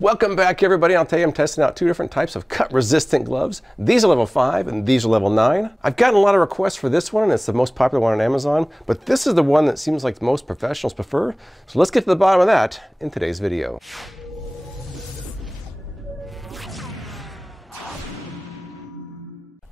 Welcome back everybody. I'll tell you I'm testing out two different types of cut resistant gloves. These are level 5 and these are level 9. I've gotten a lot of requests for this one and it's the most popular one on Amazon, but this is the one that seems like most professionals prefer. So let's get to the bottom of that in today's video.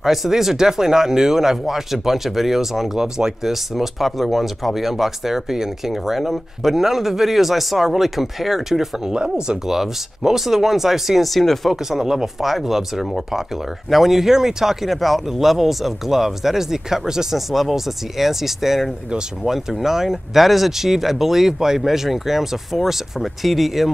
All right, so these are definitely not new, and I've watched a bunch of videos on gloves like this. The most popular ones are probably Unbox Therapy and The King of Random, but none of the videos I saw really compare two different levels of gloves. Most of the ones I've seen seem to focus on the level 5 gloves that are more popular. Now, when you hear me talking about the levels of gloves, that is the cut resistance levels. That's the ANSI standard. that goes from 1 through 9. That is achieved, I believe, by measuring grams of force from a TDM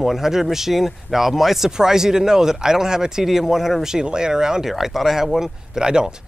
100 machine. Now, it might surprise you to know that I don't have a TDM 100 machine laying around here. I thought I had one, but I don't.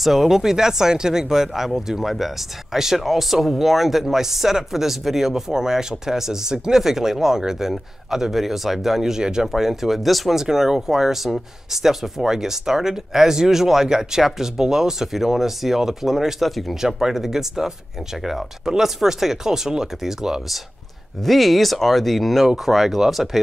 So it won't be that scientific, but I will do my best. I should also warn that my setup for this video before my actual test is significantly longer than other videos I've done. Usually I jump right into it. This one's gonna require some steps before I get started. As usual, I've got chapters below, so if you don't wanna see all the preliminary stuff, you can jump right to the good stuff and check it out. But let's first take a closer look at these gloves. These are the NoCry gloves. I paid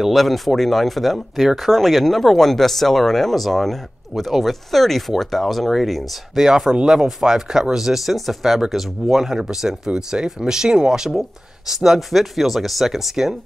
$11.49 for them. They are currently a number one bestseller on Amazon with over 34,000 ratings. They offer level 5 cut resistance. The fabric is 100% food safe, machine washable, snug fit, feels like a second skin.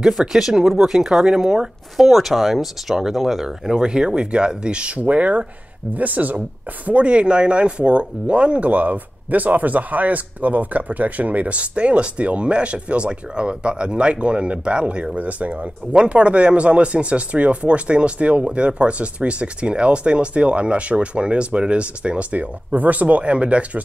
Good for kitchen, woodworking, carving, and more. Four times stronger than leather. And over here we've got the Schwer. This is $48.99 for one glove this offers the highest level of cut protection made of stainless steel mesh. It feels like you're about a knight going into battle here with this thing on. One part of the Amazon listing says 304 stainless steel. The other part says 316L stainless steel. I'm not sure which one it is, but it is stainless steel. Reversible ambidextrous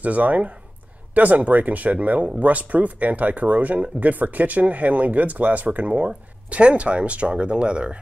design. Doesn't break and shed metal. Rust proof, anti corrosion. Good for kitchen, handling goods, glasswork, and more. 10 times stronger than leather.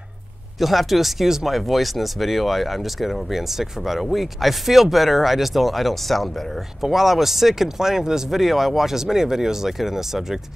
You'll have to excuse my voice in this video. I, am just getting over being sick for about a week. I feel better, I just don't, I don't sound better. But while I was sick and planning for this video, I watched as many videos as I could in this subject.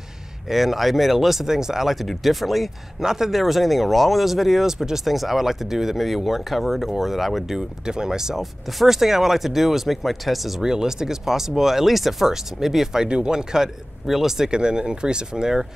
And I made a list of things that I like to do differently. Not that there was anything wrong with those videos, but just things I would like to do that maybe weren't covered or that I would do differently myself. The first thing I would like to do is make my test as realistic as possible, at least at first. Maybe if I do one cut realistic and then increase it from there.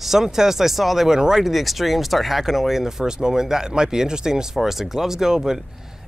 Some tests I saw, they went right to the extreme, start hacking away in the first moment. That might be interesting as far as the gloves go, but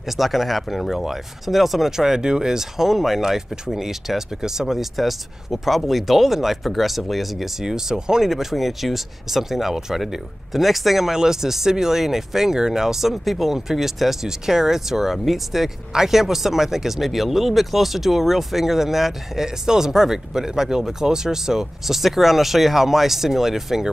it's not going to happen in real life. Something else I'm going to try to do is hone my knife between each test because some of these tests will probably dull the knife progressively as it gets used, so honing it between each use is something I will try to do. The next thing on my list is simulating a finger. Now, some people in previous tests use carrots or a meat stick. I came up with something I think is maybe a little bit closer to a real finger than that. It still isn't perfect, but it might be a little bit closer, so, so stick around and I'll show you how my simulated finger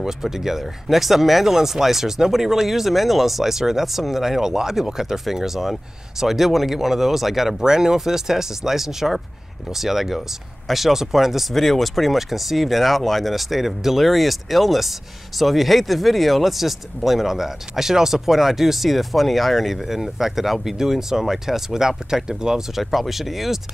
was put together. Next up, mandolin slicers. Nobody really used a mandolin slicer, and that's something that I know a lot of people cut their fingers on. So I did want to get one of those. I got a brand new one for this test. It's nice and sharp, and we'll see how that goes. I should also point out this video was pretty much conceived and outlined in a state of delirious illness. So if you hate the video, let's just blame it on that. I should also point out I do see the funny irony in the fact that I'll be doing some of my tests without protective gloves, which I probably should have used.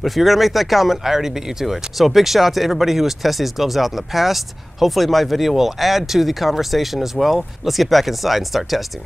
But if you're gonna make that comment, I already beat you to it. So a big shout out to everybody who has tested these gloves out in the past. Hopefully my video will add to the conversation as well. Let's get back inside and start testing.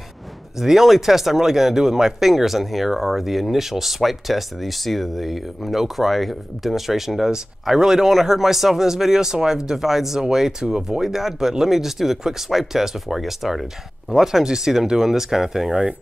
The only test I'm really going to do with my fingers in here are the initial swipe test that you see the NoCry demonstration does. I really don't want to hurt myself in this video, so I've devised a way to avoid that, but let me just do the quick swipe test before I get started. A lot of times you see them doing this kind of thing, right?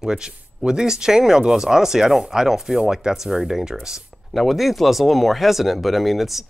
Which, with these chainmail gloves, honestly, I don't, I don't feel like that's very dangerous. Now with these gloves, a little more hesitant, but I mean, it's,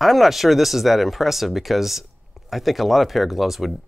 I'm not sure this is that impressive because I think a lot of pair of gloves would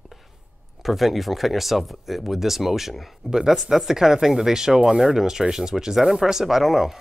prevent you from cutting yourself uh, with this motion. But that's, that's the kind of thing that they show on their demonstrations, which is that impressive? I don't know.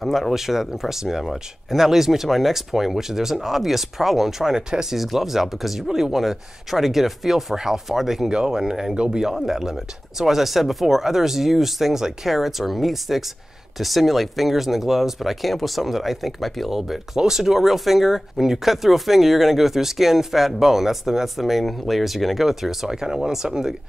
I'm not really sure that impresses me that much. And that leads me to my next point, which is there's an obvious problem trying to test these gloves out because you really want to try to get a feel for how far they can go and, and go beyond that limit. So as I said before, others use things like carrots or meat sticks to simulate fingers in the gloves, but I came up with something that I think might be a little bit closer to a real finger. When you cut through a finger, you're going to go through skin, fat, bone. That's the, that's the main layers you're to go through. So I kind of wanted something that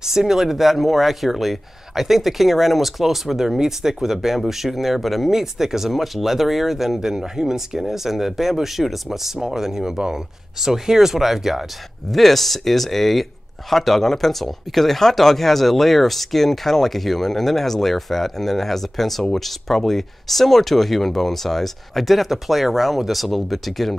simulated that more accurately. I think the King of Random was close with their meat stick with a bamboo shoot in there, but a meat stick is a much leatherier than, than human skin is, and the bamboo shoot is much smaller than human bone. So here's what I've got. This is a hot dog on a pencil. Because a hot dog has a layer of skin kind of like a human, and then it has a layer of fat, and then it has the pencil, which is probably similar to a human bone size. I did have to play around with this a little bit to get them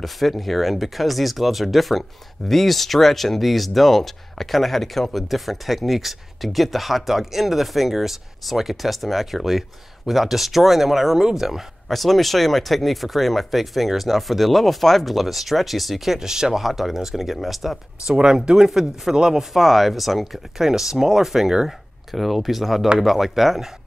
to fit in here, and because these gloves are different, these stretch and these don't, I kind of had to come up with different techniques to get the hot dog into the fingers so I could test them accurately without destroying them when I removed them. All right, so let me show you my technique for creating my fake fingers. Now for the level five glove, it's stretchy, so you can't just shove a hot dog in there, it's gonna get messed up. So what I'm doing for, for the level five is I'm cutting a smaller finger, cut a little piece of the hot dog about like that.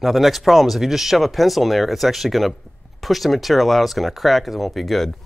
Now the next problem is if you just shove a pencil in there, it's actually gonna push the material out, it's gonna crack, and it won't be good.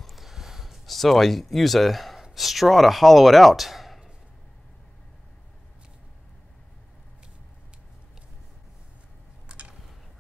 So I use a straw to hollow it out.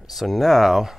So now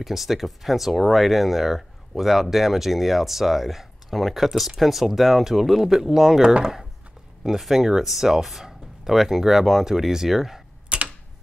we can stick a pencil right in there without damaging the outside. I'm going to cut this pencil down to a little bit longer than the finger itself. That way I can grab onto it easier.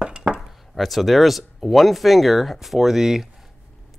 All right, so there's one finger for the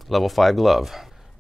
level 5 glove.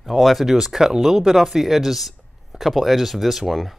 All I have to do is cut a little bit off the edges, a couple edges of this one.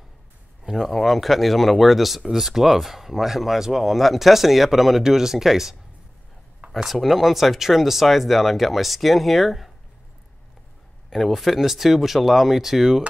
You know, while I'm cutting these, I'm going to wear this, this glove. Might, might as well. I'm not testing it yet, but I'm going to do it just in case. All right, so once I've trimmed the sides down, I've got my skin here, and it will fit in this tube, which will allow me to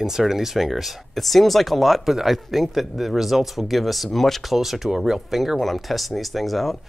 insert in these fingers. It seems like a lot, but I think that the results will give us much closer to a real finger when I'm testing these things out.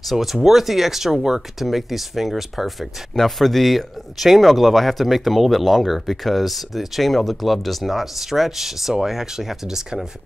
So it's worth the extra work to make these fingers perfect. Now for the chainmail glove, I have to make them a little bit longer because the chainmail glove does not stretch. So I actually have to just kind of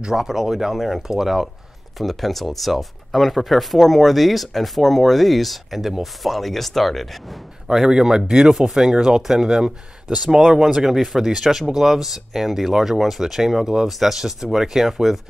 drop it all the way down there and pull it out from the pencil itself. I'm going to prepare four more of these and four more of these, and then we'll finally get started. All right, here we go, my beautiful fingers, all 10 of them. The smaller ones are going to be for the stretchable gloves, and the larger ones for the chainmail gloves. That's just what I came up with.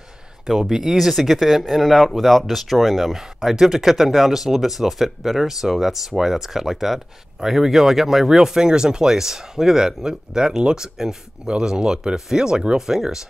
That will be easiest to get them in and out without destroying them. I do have to cut them down just a little bit so they'll fit better, so that's why that's cut like that. All right, here we go. I got my real fingers in place. Look at that. Look, that looks, in, well, it doesn't look, but it feels like real fingers.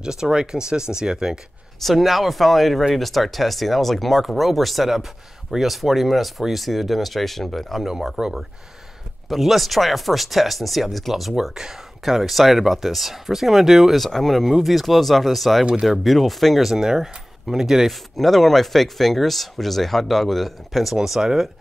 Just the right consistency, I think. So now we're finally ready to start testing. That was like Mark Rober setup where he goes 40 minutes before you see the demonstration, but I'm no Mark Rober. But let's try our first test and see how these gloves work. I'm kind of excited about this. First thing I'm gonna do is I'm gonna move these gloves off to the side with their beautiful fingers in there. I'm gonna get a, another one of my fake fingers, which is a hot dog with a pencil inside of it.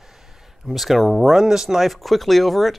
I'm just gonna run this knife quickly over it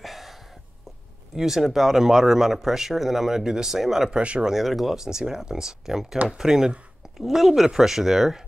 using about a moderate amount of pressure, and then I'm gonna do the same amount of pressure on the other gloves and see what happens. Okay, I'm kind of putting a little bit of pressure there.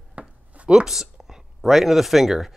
Oops, right into the finger.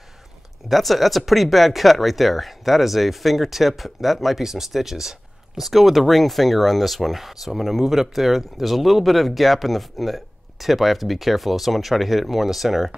That's a, that's a pretty bad cut right there. That is a fingertip. That might be some stitches. Let's go with the ring finger on this one. So I'm going to move it up there. There's a little bit of gap in the, in the tip I have to be careful of, so I'm going to try to hit it more in the center.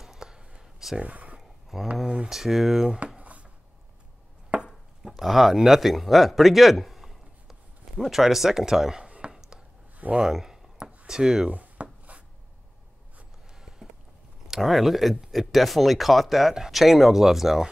See, one, two. Aha, nothing. Ah, pretty good. I'm going to try it a second time. One, two, all right, look, it, it definitely caught that. Chainmail gloves now. All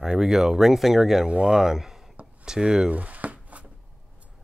right, here we go. Ring finger again. One, two.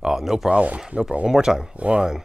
Oh, no problem. No problem. One more time. One,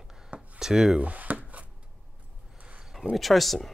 two. Let me try some,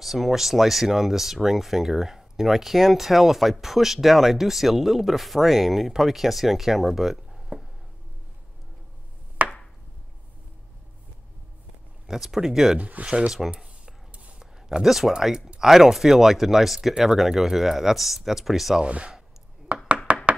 some more slicing on this ring finger. You know, I can tell if I push down, I do see a little bit of fraying. You probably can't see it on camera, but that's pretty good. Let's try this one. Now this one, I, I don't feel like the knife's ever going to go through that. That's, that's pretty solid.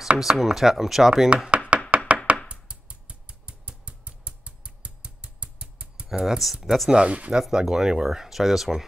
So see I'm, I'm chopping. Uh, that's, that's, not, that's not going anywhere. Let's try this one.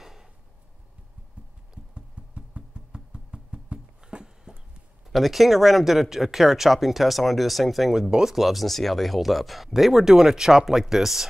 Now the King of Random did a, a carrot chopping test. I want to do the same thing with both gloves and see how they hold up. They were doing a chop like this.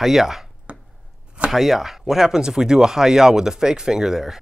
Hiya. Hiya. What happens if we do a hiya with the fake finger there?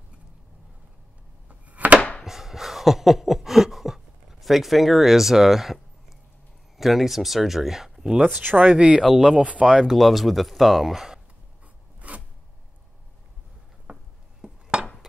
fake finger is uh, gonna need some surgery. Let's try the uh, level 5 gloves with the thumb.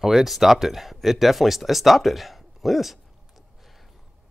Oh, it stopped it. It definitely st it stopped it. Look at this.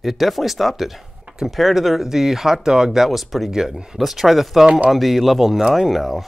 It definitely stopped it. Compared to the, the hot dog, that was pretty good. Let's try the thumb on the level 9 now.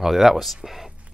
Oh, yeah, that was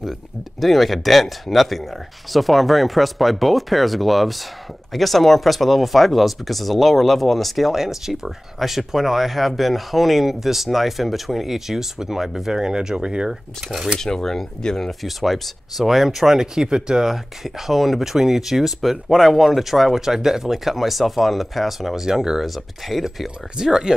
didn't even make a dent, nothing there. So far, I'm very impressed by both pairs of gloves. I guess I'm more impressed by level 5 gloves because it's a lower level on the scale and it's cheaper. I should point out I have been honing this knife in between each use with my Bavarian edge over here. I'm just kind of reaching over and giving it a few swipes. So I am trying to keep it uh, honed between each use, but what I wanted to try, which I've definitely cut myself on in the past when I was younger, is a potato peeler. Because you know,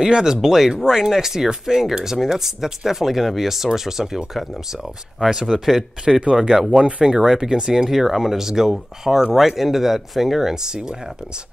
you have this blade right next to your fingers. I mean, that's, that's definitely going to be a source for some people cutting themselves. All right, so for the potato peeler, I've got one finger right up against the end here. I'm going to just go hard right into that finger and see what happens.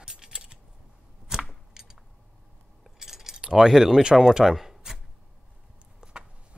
Oh, I hit it. Let me try one more time.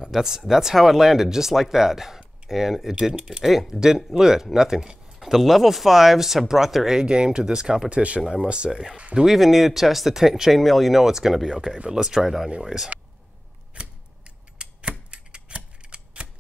That's, that's how it landed, just like that. And it didn't, hey, it didn't, look at it, nothing. The level fives have brought their A game to this competition, I must say. Do we even need to test the chainmail? You know it's going to be okay, but let's try it on anyways.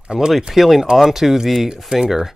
I'm literally peeling onto the finger.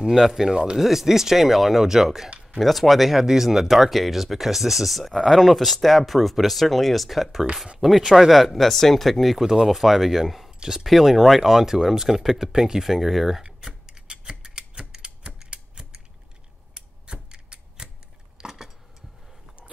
Nothing at all. These, these chainmail are no joke. I mean, that's why they had these in the dark ages because this is, I don't know if it's stab proof, but it certainly is cut proof. Let me try that, that same technique with the level 5 again. Just peeling right onto it. I'm just going to pick the pinky finger here.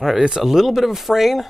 All right, it's a little bit of a fraying,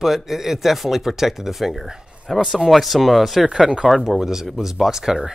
but it, it definitely protected the finger. How about something like some, uh, say you're cutting cardboard with this, with this box cutter.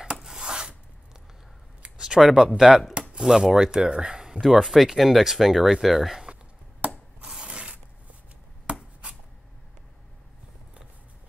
Let's try it about that level right there. Do our fake index finger right there.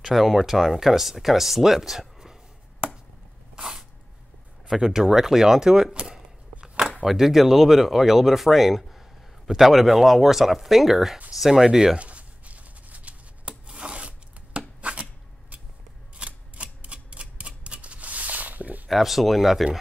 Try that one more time. It kind of, it kind of slipped. If I go directly onto it, oh, I did get a little bit of, oh, I got a little bit of fraying, but that would have been a lot worse on a finger. Same idea. Absolutely nothing.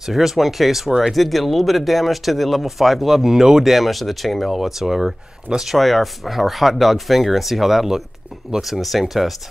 So here's one case where I did get a little bit of damage to the level 5 glove, no damage to the chainmail whatsoever. Let's try our, our hot dog finger and see how that look, looks in the same test.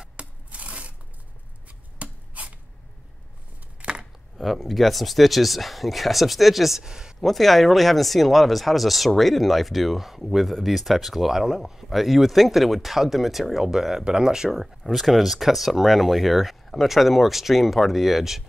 Oh, you got some stitches. You got some stitches. One thing I really haven't seen a lot of is how does a serrated knife do with these types of glue? I don't know. you would think that it would tug the material, but, but I'm not sure. I'm just gonna just cut something randomly here. I'm gonna try the more extreme part of the edge.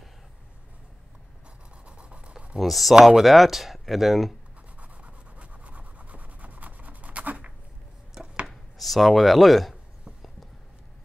We'll saw with that, and then saw with that. Look.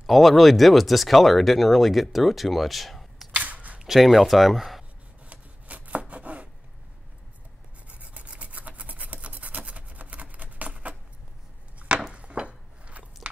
All it really did was discolor. It didn't really get through it too much. Chainmail time.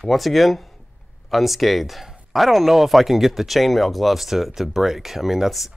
Once again, unscathed. I don't know if I can get the chainmail gloves to, to break. I mean, that's,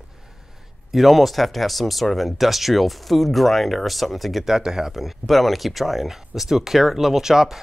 you'd almost have to have some sort of industrial food grinder or something to get that to happen. But I'm gonna keep trying. Let's do a carrot level chop.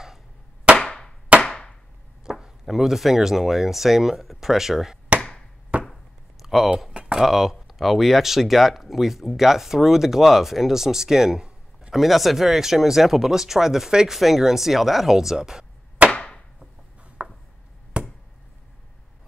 And move the fingers in the way, and same pressure. Uh-oh, uh-oh. Oh, we actually got, we got through the glove into some skin. I mean, that's a very extreme example, but let's try the fake finger and see how that holds up.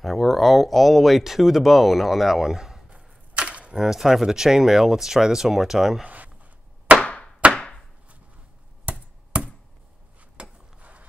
All right, we're all, all the way to the bone on that one. And it's time for the chainmail. Let's try this one more time.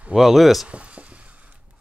Well, look at this.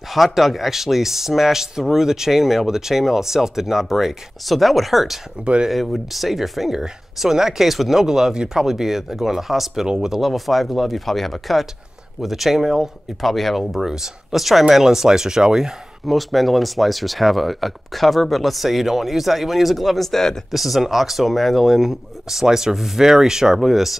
Hot dog actually smashed through the chainmail, but the chainmail itself did not break. So that would hurt, but it would save your finger. So in that case, with no glove, you'd probably be uh, going to the hospital. With a level 5 glove, you'd probably have a cut. With a chainmail, you'd probably have a little bruise. Let's try a mandolin slicer, shall we? Most mandolin slicers have a, a, cover, but let's say you don't want to use that, you want to use a glove instead. This is an OXO mandolin slicer, very sharp. Look at this.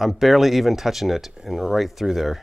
I'm barely even touching it and right through there.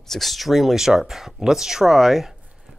It's extremely sharp. Let's try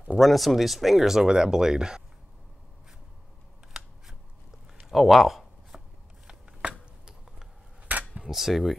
running some of these fingers over that blade. Oh, wow. Let's see, we,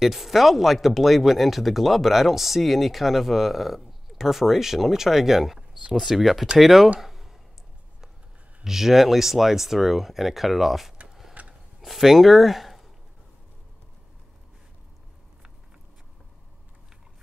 it felt like the blade went into the glove, but I don't see any kind of a perforation. Let me try again. So let's see, we got potato, gently slides through and it cut it off. Finger,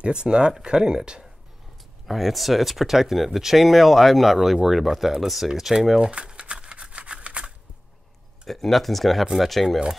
it's not cutting it. All right, it's, uh, it's protecting it. The chainmail, I'm not really worried about that. Let's see, the chainmail, nothing's gonna happen to that chainmail.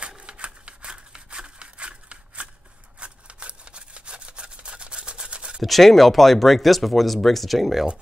The chainmail probably break this before this breaks the chainmail.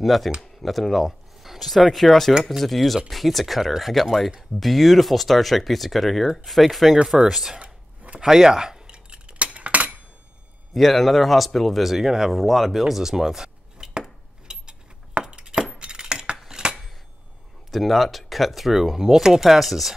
Nothing, nothing at all. Just out of curiosity, what happens if you use a pizza cutter? I got my beautiful Star Trek pizza cutter here. Fake finger first. Hiya! Yet another hospital visit. You're gonna have a lot of bills this month. Did not cut through. Multiple passes.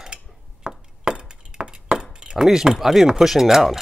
I'm even, I'm even pushing down,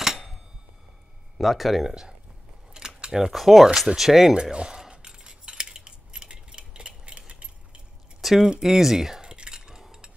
not cutting it. And of course, the chainmail. Too easy.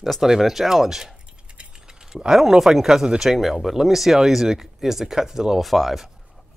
That's not even a challenge. I don't know if I can cut through the chainmail, but let me see how easy it is to cut through the level 5.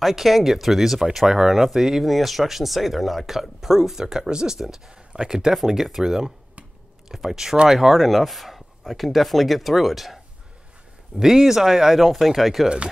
I can get through these if I try hard enough. They, even the instructions say they're not cut proof, they're cut resistant. I could definitely get through them. If I try hard enough, I can definitely get through it. These I, I don't think I could.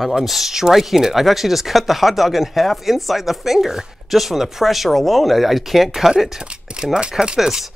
I'm, I'm, striking it. I've actually just cut the hot dog in half inside the finger. Just from the pressure alone, I, I can't cut it. I cannot cut this.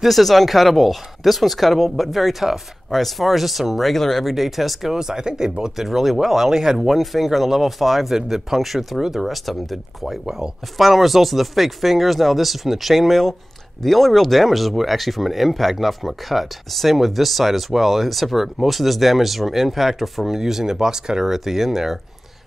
This is uncuttable. This one's cuttable, but very tough. All right, as far as just some regular everyday test goes, I think they both did really well. I only had one finger on the level five that, that punctured through. The rest of them did quite well. The final results of the fake fingers. Now this is from the chainmail. The only real damage is actually from an impact, not from a cut. Same with this side as well, except for most of this damage is from impact or from using the box cutter at the end there.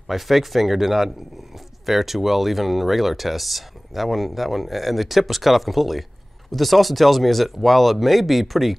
My fake finger did not fare too well even in regular tests. That one, that one, and the tip was cut off completely. What this also tells me is that while it may be pretty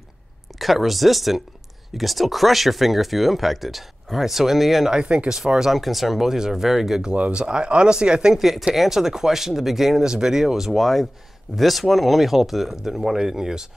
cut resistant, you can still crush your finger if you impact it. All right, so in the end, I think as far as I'm concerned, both these are very good gloves. I honestly, I think the, to answer the question at the beginning of this video is why this one, well, let me hold up the, the one I didn't use.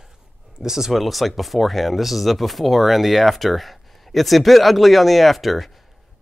This is what it looks like beforehand. This is the before and the after. It's a bit ugly on the after.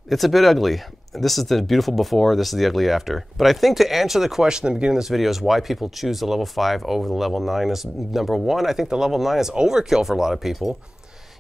It's a bit ugly. This is the beautiful before, this is the ugly after. But I think to answer the question in the beginning of this video is why people choose the level 5 over the level 9 is number one, I think the level 9 is overkill for a lot of people.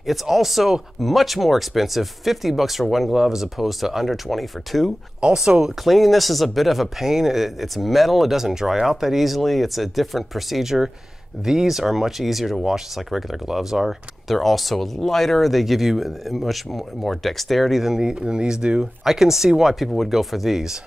It's also much more expensive, 50 bucks for one glove as opposed to under 20 for two. Also, cleaning this is a bit of a pain. It's metal, it doesn't dry out that easily. It's a different procedure. These are much easier to wash just like regular gloves are. They're also lighter. They give you much more dexterity than, the, than these do. I can see why people would go for these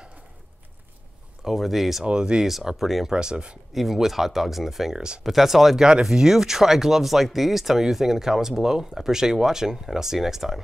over these, although these are pretty impressive, even with hot dogs in the fingers. But that's all I've got. If you've tried gloves like these, tell me what you think in the comments below. I appreciate you watching, and I'll see you next time.